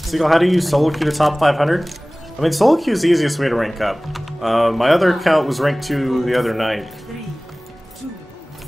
Seagull, how do you solo queue to top 500? I mean, solo queue is the easiest way to rank up. Uh, my other account was ranked 2 the other night.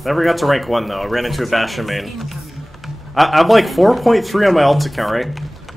Never got to rank 1 though, I ran into a Bastion main. I am like 4.3 on my alt account, right?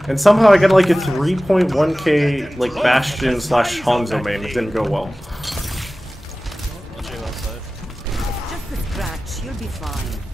And somehow I got like a 3.1k like Bastion slash Hanzo main, it didn't go well. Just a scratch, you'll be fine.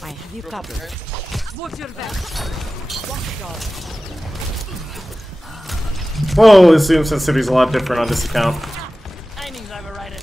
I have you covered. Watch your back. Whoa, the zoom sensitivity is a lot different on this account. Timing's overrated.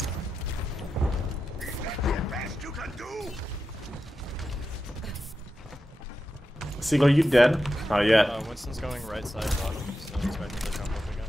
Seagull, you dead? Not yet. Uh, Winston's going right side bottom, so expect him to come up again.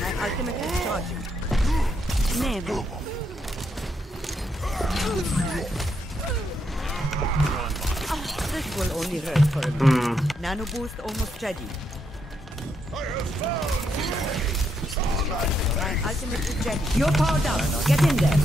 My ultimate is charging. Name. This will only hurt for a minute. Nano boost almost ready. My ultimate is ready. You're powered up. Get in there.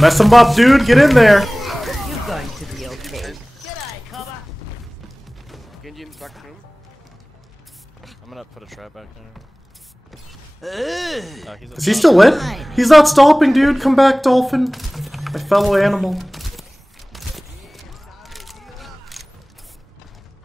Mess him up, dude! Get in there! You're going to be okay. G'day, cover. Genji in the back room. I'm gonna put a trap back there. Uh, Is he still in? He's not stopping, dude! Come back, Dolphin! My fellow animal.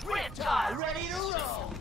Reptile ready to roll.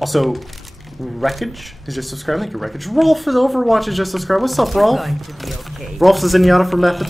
Also, Wreckage is just subscribed. Thank you, Wreckage. Rolf is Overwatch is just subscribed. What's up, You're Rolf? going to be okay. Rolf's the Zenyatta for Method.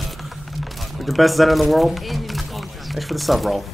Like the best Zen in the world. Thanks for the sub, Rolf.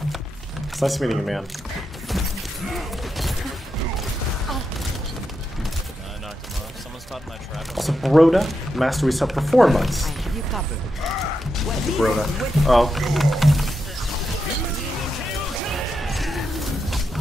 It's nice meeting you, man. I knocked caught my trap. Also, Broda, Master Resub for four months. Broda. Oh.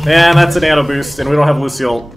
Man, that's an nano boost, and we don't have Lucio.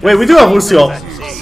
Wait, we do have Lucio.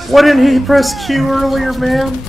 Why didn't he press Q earlier, man?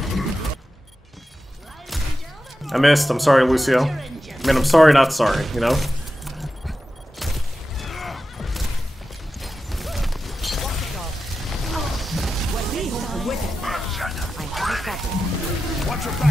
I missed. I'm sorry, Lucio. I mean, I'm sorry, not sorry, you know?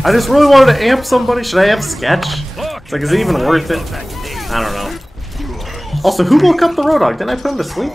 I just really wanted to amp somebody. Should I have Sketch? It's like, is it even worth it? I don't know. Also, who woke up the Roadhog? Didn't I put him to sleep?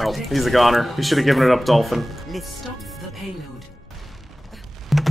Oh, he's a goner. He should have given it up, Dolphin. Let's stop the payload.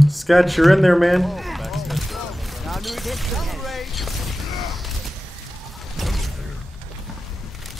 Sketch, you're in there, man.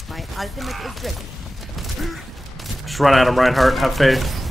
My ultimate is ready. Just run at him, Reinhardt. Have faith.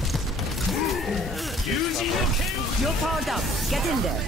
You're powered up. Get in there.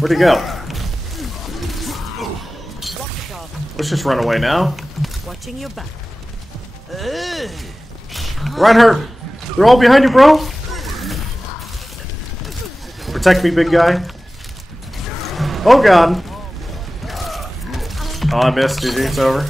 Where'd he go? Let's just run away now. Watching your back. Reinhardt! They're all behind you, bro! Protect me, big guy. Oh god! Oh, I missed. GG, it's over.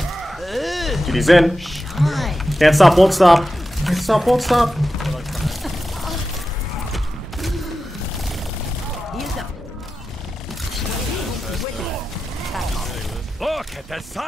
GG's in. Can't stop, won't stop. Can't stop, won't stop.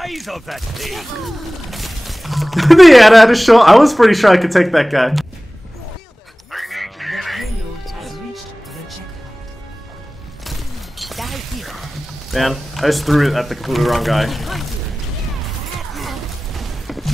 Size of that thing! the ad had to show. I was pretty sure I could take that guy. Man, I just threw it at the completely wrong guy.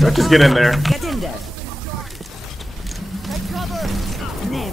Don't just get in there. Get in there.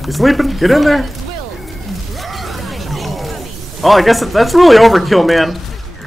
He's sleeping. Get in there. Oh, I guess that's really overkill, man.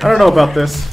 I don't know about this.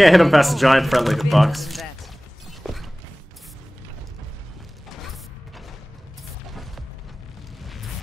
Can't hit him past the giant friendly hitbox.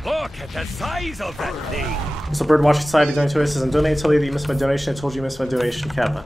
Look at the size of that thing! So Birdwatch Society to us I'm to tell you that you missed my donation. I told you you missed my donation, Kappa.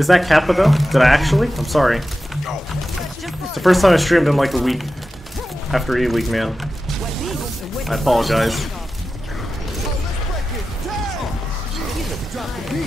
Is that Kappa though? Did I actually? I'm sorry. It's the first time I streamed in like a week. After E Week, man. I apologize.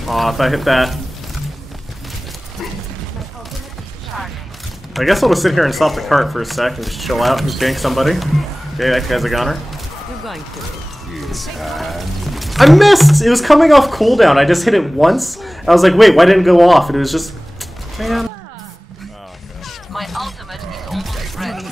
Aw, if I hit that. I guess I'll just sit here and stop the cart for a sec and just chill out and gank somebody. Okay, that guy's a goner. You're going to. I missed! It was coming off cooldown. I just hit it once. I was like, wait, why didn't it go off? And it was just... Man. Oh, My My ultimate is almost ready.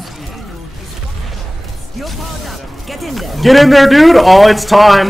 You're powered up. Get in there. Get in there, dude! Oh, it's time!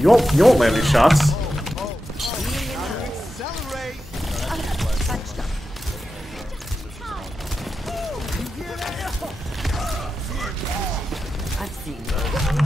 You won't, you won't land these shots.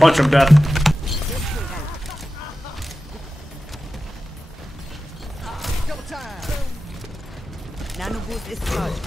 Punch him, death. Nano boost is charged.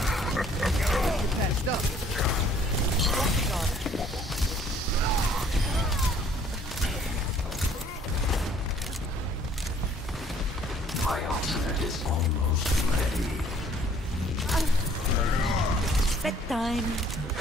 Bedtime.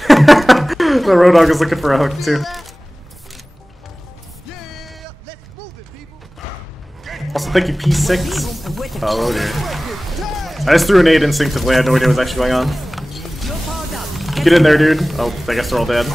The Roadhog is looking for a hook, too. Also, thank you, P6. Wait Oh, dear. I just threw a nade instinctively. I had no idea what was actually going on. Get in there, dude. Oh, I guess they're all dead.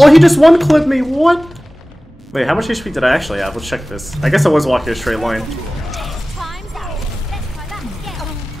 Oh, he just one clipped me. What? Wait, how much HP did I actually have? Let's check this. I guess I was walking a straight line.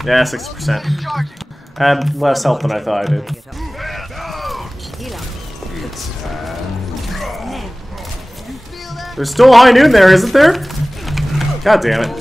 Yeah, 60%. I had less health than I thought I did. There's still high noon there, isn't there? God damn it.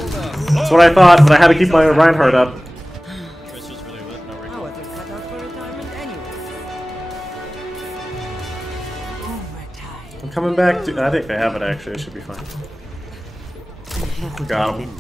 That's what I thought, but I had to keep my Reinhardt up. I'm coming back to- I think they have it actually, it should be fine. Got him.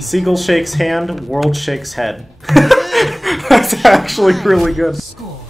Seagull shakes hand, world shakes head. That's actually really good. Score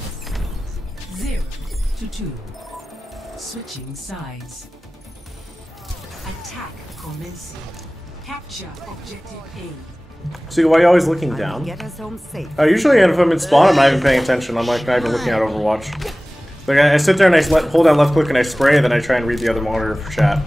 zero to two. Switching sides. Attack commencing. Capture objective A. So why are you always looking down? Get us home safe. Uh, usually if I'm in spawn, I'm not even paying attention. I'm like not even looking at Overwatch. Like I, I sit there and I let, hold down left click and I spray, and then I try and read the other monitor for chat.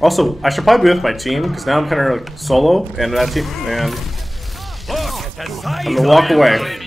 Also, I should probably be with my team because now I'm kind of like solo, and that team, and Look at the size I'm gonna walk of away. that thing.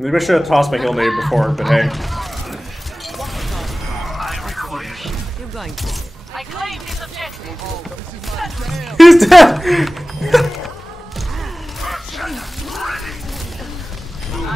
Maybe I should have tossed my heal nade before, but hey. You're going to. I claim this objective. He's dead!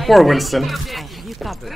Poor Winston. I have you covered.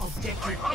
Objective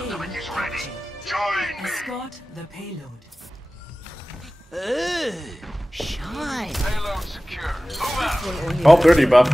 A captured. Escort the payload. Shine. Oh, 30 buff.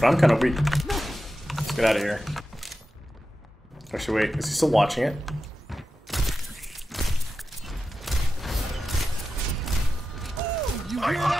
But I'm kind of weak. Let's get out of here. Actually, wait. Is he still watching it?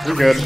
You're good.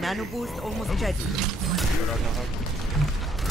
Nano boost almost ready.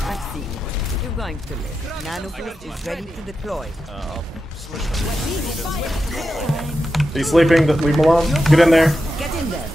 I've seen. You're going to live. Nano boost is ready to deploy. He's sleeping. Leave him alone. Get in there. Get in there.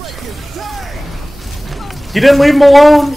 You didn't leave him alone.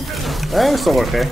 Eh, we're still okay.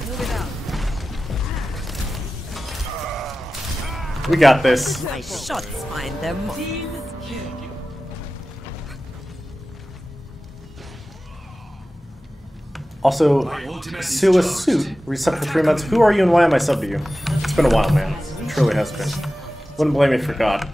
We got this. My shots find them. Also, Sue a suit. Reset for three months. Who are you and why am I sub to you? It's been a while, man. It truly has been. Wouldn't blame me for God.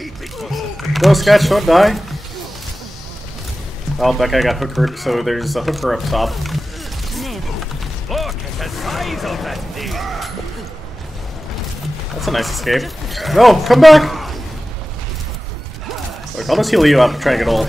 Let's keep it moving. No, Sketch, don't die. Oh, that guy got hooker, so there's a hooker up top. Look at the size of that thing. That's a nice escape. No, come back! Look, I'll just heal you up and try and get ult.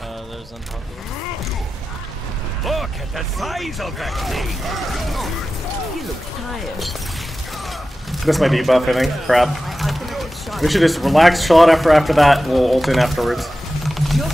Uh, there's unpopular. Look at the size of that thing. You look tired. This my debuff, I think. Crap. We should just relax, shot after after that, we'll ult in afterwards.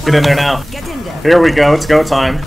Get in there now. Here we go, it's go time.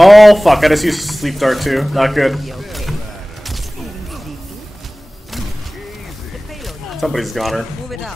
Oh fuck, I just used sleep dart too. Not good. Somebody's got her.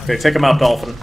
Okay, take him out, Dolphin.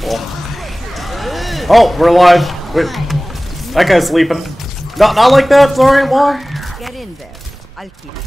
Cool. Oh, we're alive. Wait. That guy's sleeping. Not not like that, sorry, why? Get in there. I'll keep it.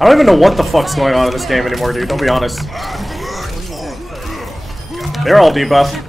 I don't even know what the fuck's going on in this game anymore, dude. Don't be honest. They're all debuffed.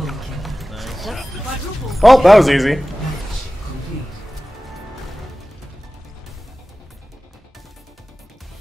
Well, that was easy.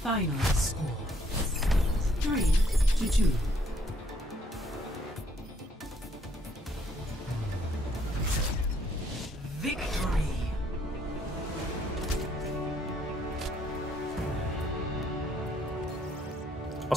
Final score. Three to two.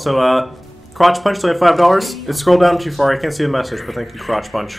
Also, uh, Crotch Punch, only five dollars. It scrolled down too far. I can't see the message, but thank you, Crotch Punch.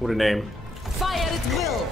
What a name. Fire at will.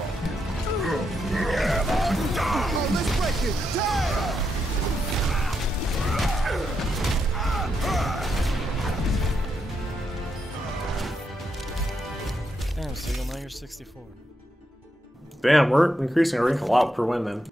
Damn, Seal, now you're 64. Damn, we're increasing our rank a lot per win then.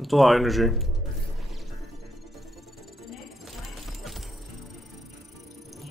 It's a lot of energy.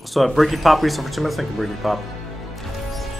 So, uh, Breaky Pop reset for two months. Thank you, Breaky Pop.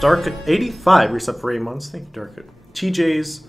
Dark 85 reset for eight months. Thank you, Dark. TJ's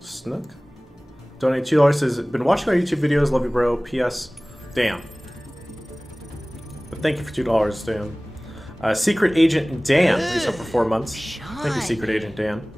Snook. Donate two dollars. Says, been watching my YouTube videos. Love you, bro. P.S. Damn. But thank you for two dollars, Dan. Uh, Secret Agent Dan reset for four months. Thank you, Secret Agent Dan.